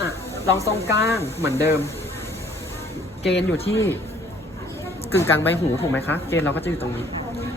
อะลองทรงกลางเหมือนเดิม เกณฑ์อยู่ที่กึ่งกลางใบหูถูกไหมคะ เกณฑ์เราก็จะอยู่ตรงนี้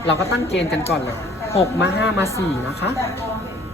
เราก็ตั้งเกณฑ์กันก่อนเลยหกมาห้ามาสี่นะคะ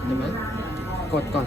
เห็นไหมกดก่อน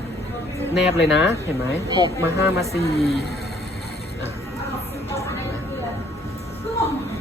แนบเลยนะเห็นไหมหกมาห้ามาสี่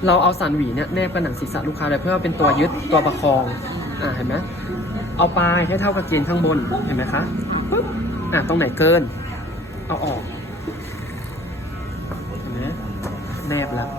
เราเอาสันหวีเนี่ยแนบกับหนังศีรษะลูกค้าเลยเพื่อเป็นตัวยึดตัวประคอง อะเห็นไหมเอาปลายให้เท่ากับเกณฑ์ข้างบนเห็นไหมคะปึ๊บ อะตรงไหนเกิน เอาออกเห็นไหมแนบแล้ว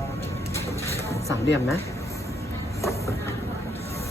สามเหลี่ยมนะ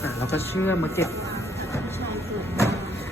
อะเราก็เชื่อมมาเก็บ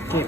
เก็บ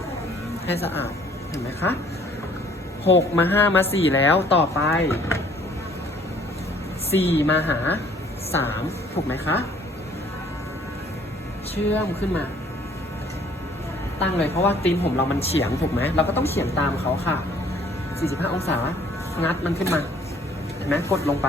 ให้สะอาด เห็นไหมคะหกมาห้ามาสี่แล้วต่อไปสี่มาหาสามถูกไหมคะ เชื่อมขึ้นมา ตั้งเลยเพราะว่าตีนผมเรามันเฉียงถูกไหมเราก็ต้องเฉียงตามเขาค่ะ 45 องศา งัดมันขึ้นมาเห็นไหมกดลงไป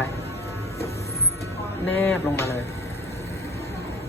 แนบลงมาเลย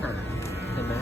อะเห็นไหม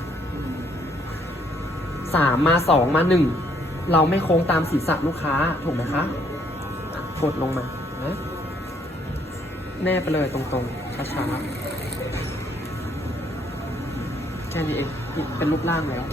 สามมาสองมาหนึ่งเราไม่โค้งตามศีรษะลูกค้าถูกไหมคะกดลงมาเนไหมแนบไปเลยตรงๆช้าๆแค่นี้เองเป็นรูปร่างแล้ว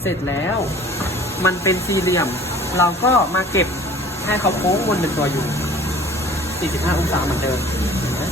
เสร็จแล้ว มันเป็นสี่เหลี่ยม เราก็มาเก็บให้เขาโค้งวนเป็นตัวอยู่ 45 องศาเหมือนเดิมนไหม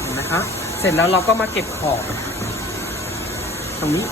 เห็นไหมคะเสร็จแล้วเราก็มาเก็บขอบตรงนี้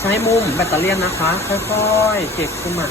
ใช้มุมแบตเตอรี่นะคะ ค่อยๆ เก็บขึ้นมา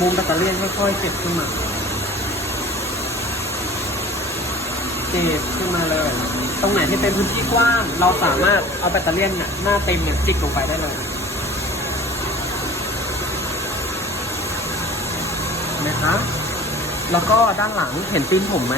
มุมแบตเตอรี่ค่อยๆ เก็บขึ้นมา เก็บขึ้นมาเลย ตรงไหนที่เป็นพื้นที่กว้าง เราสามารถเอาแบตเตอรี่ยนเนี่ยหน้าเต็มเนี่ยจิกลงไปได้เลยเห็นไหมคะแล้วก็ด้านหลังเห็นตีนผมไหม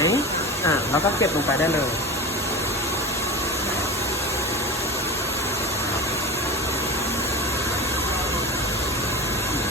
อ่าแล้วก็เก็บลงไปได้เลย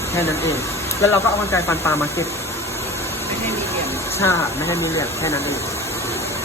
แค่นั้นเอง แล้วเราก็เอากรรไกรฟันปลามาเก็บ ไม่ให้มีเหลี่ยมใช่ ไม่ให้มีเหลี่ยมแค่นั้นเอง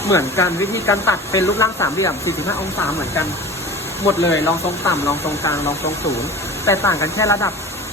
เหมือนกันวิธีการตัดเป็นรูปร่างสามเหลี่ยม 45 องศาเหมือนกัน หมดเลยลองทรงต่ำลองทรงกลางลองทรงสูง แต่ต่างกันแค่ระดับ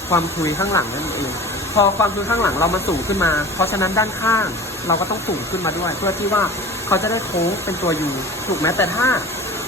ความทุยข้างหลังนั่นเอง พอความทุยข้างหลังเรามันสูงขึ้นมา เพราะฉะนั้นด้านข้างเราก็ต้องสูงขึ้นมาด้วย เพื่อที่ว่าเขาจะได้โค้งเป็นตัวยูถูกไหมแต่ถ้า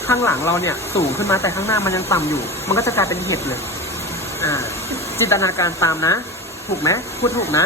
ข้างหลังเราเนี่ยสูงขึ้นมาแต่ข้างหน้ามันยังต่ำอยู่ มันก็จะกลายเป็นเห็ดเลย อ่า จินตนาการตามนะ ถูกไหมพูดถูกนะ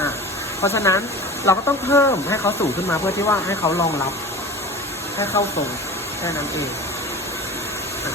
อ่า เพราะฉะนั้นเราก็ต้องเพิ่มให้เขาสูงขึ้นมาเพื่อที่ว่าให้เขารองรับให้เข้าทรงแค่นั้นเองอะ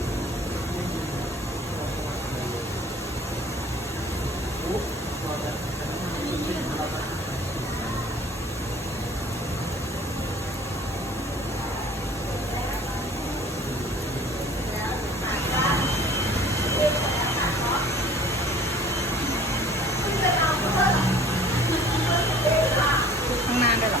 ข้างหน้าด้วยเหรอ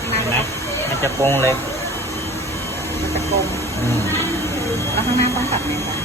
ข้างหน้า เห็น ด้วย ไหม เหรอ มันจะโปร่งเลย มันจะกลมอืมแล้วข้างหน้าต้องตัดไหมคะ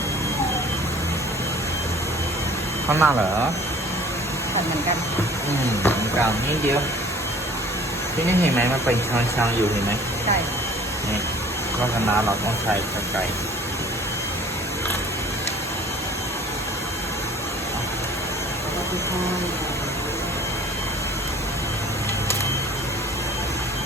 ข้างหน้าเหรอ ตัดเหมือนกัน อืมตรงกลางนี่เดียวที่นี่เห็นไหมมันเป็นช้างๆอยู่เห็นไหมใช่นี่ก็คณะเราต้องใช้กระไกรแล้วก็ค่อยน่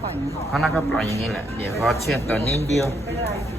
ข้างหน้าก็ปล่อยนะข้างหน้าก็ปล่อยอย่างนี้แหละ เดี๋ยวก็เชือดตัวนี้เดียว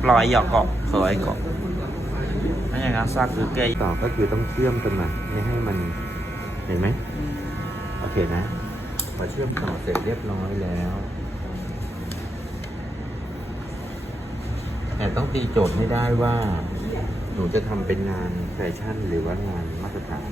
ปล่อยหยอกเกาะสวยเกาะไม่อย่างนั้นซากคือแกต่อก็คือต้องเชื่อมตรงนั้นไม่ให้มันเห็นไหมโอเคนะพอเชื่อมต่อเสร็จเรียบร้อยแล้วแต่ต้องตีโจทย์ให้ได้ว่า หนูจะทำเป็นงานแฟชั่นหรือว่างานมาตรฐาน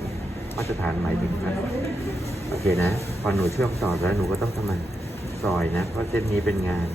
มาตรฐานหมายถึงนะโอเคนะ พอหนูเชื่อมต่อแล้วหนูก็ต้องทำไม ซอยนะ เพราะเส้นนี้เป็นงาน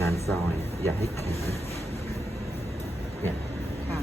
งานซอย อย่าให้แข็งเนี่ยค่ะ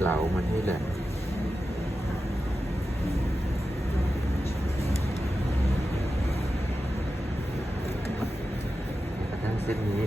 เหลามันให้แหลมกระทั่งเส้นนี้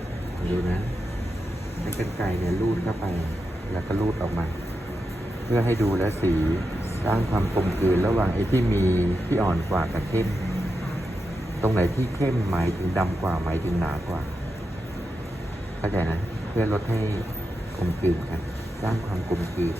ดูนะให้กันไกรเนี่ยรูดเข้าไป แล้วก็รูดออกมา พื่อให้ดูแลวสีสร้างความกลมกลืนระหว่างไอ้ที่มีที่อ่อนกว่ากับเข้ม ตรงไหนที่เข้มหมายถึงดำกว่าหมายถึงหนากว่า เข้าใจนะ เพื่อลดให้กลมกลืนกันสร้างความกลมกลืน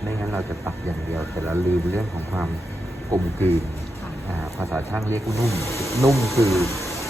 ไม่งั้นเราจะตัดอย่างเดียว แต่เราลืมเรื่องของความกลมกลืนค่อ่าภาษาช่างเรียกว่านุ่ม นุ่มคือ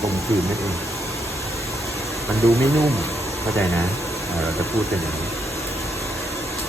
กลมกลืนนั่นเองมันดูไม่นุ่ม เข้าใจนะ เราจะพูดกันอย่างนี้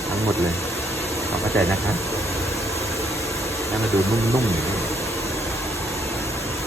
ทั้งหมดเลย เข้าใจนะครับให้มันดูนุ่มๆอย่างนี้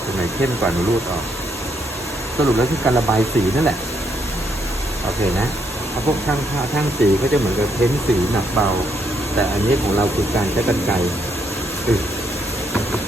ตรงไหนเข้มกว่าหนูรูดออก สรุปแล้วคือการระบายสีนั่นแหละ โอเคนะถ้าพวกช่างผ้าช่างสีก็จะเหมือนกับเพ้นสีหนักเบา แต่อันนี้ของเราคือการใช้กันไกร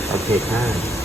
โอเคค่ะ